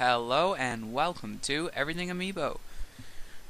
Hello and welcome to Everything Amiibo.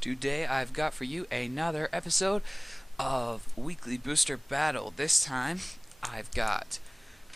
Today I've got for you another episode of Weekly Booster Battle. This time I've got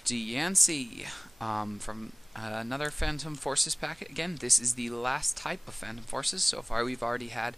Diancie um, from another Phantom Forces packet. Again, this is the last type of Phantom Forces. So far we've already had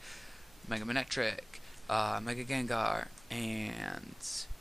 Mega Manectric, uh, Mega Gengar, and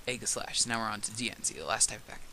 Aegislash. Now we're on to Diancie, the last type of packet.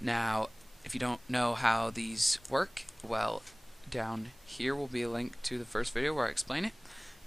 Now, if you don't know how these work, well, down here will be a link to the first video where I explain it,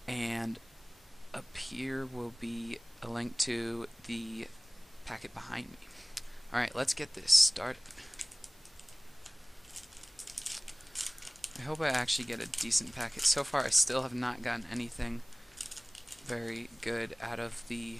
and up here will be a link to the packet behind me. Alright, let's get this started. I hope I actually get a decent packet. So far, I still have not gotten anything very good out of the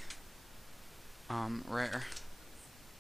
um, rare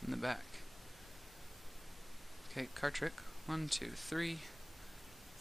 in the back. Okay, card trick. One, two, three.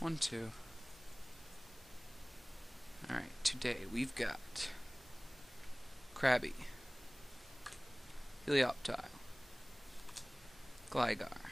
One, two. Alright, today we've got Krabby, Helioptile, Gligar,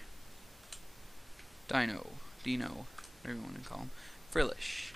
Dino, Dino, whatever you want to call him, Frillish,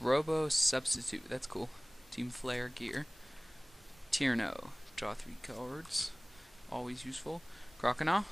Robo Substitute, that's cool, Team Flare gear, Tierno, draw three cards, always useful, Croconaw,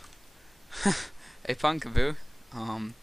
a Pumpkaboo. Um,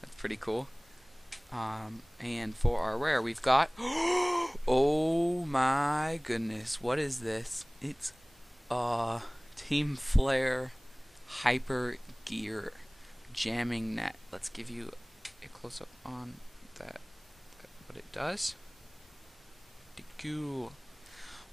that's pretty cool. Um, and for our rare, we've got. oh my goodness, what is this? It's uh Team Flare Hyper Gear Jamming Net. Let's give you a close up on that, what it does.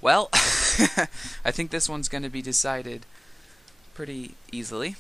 Well, I think this one's going to be decided pretty easily.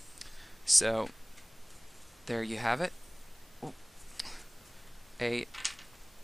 So, there you have it. A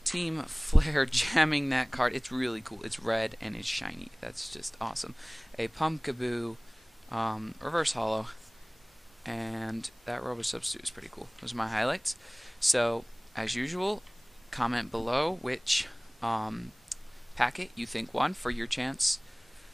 Team Flare Jamming that card. It's really cool. It's red and it's shiny. That's just awesome. A Pumpkaboo um, Reverse Holo. And that Robo Substitute is pretty cool. Those are my highlights. So, as usual, comment below which um, packet you think won for your chance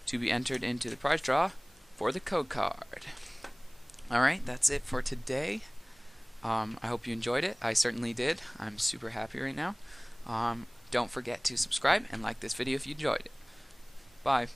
to be entered into the prize draw for the code card. Alright, that's it for today. Um, I hope you enjoyed it. I certainly did. I'm super happy right now. Um, don't forget to subscribe and like this video if you enjoyed it. Bye.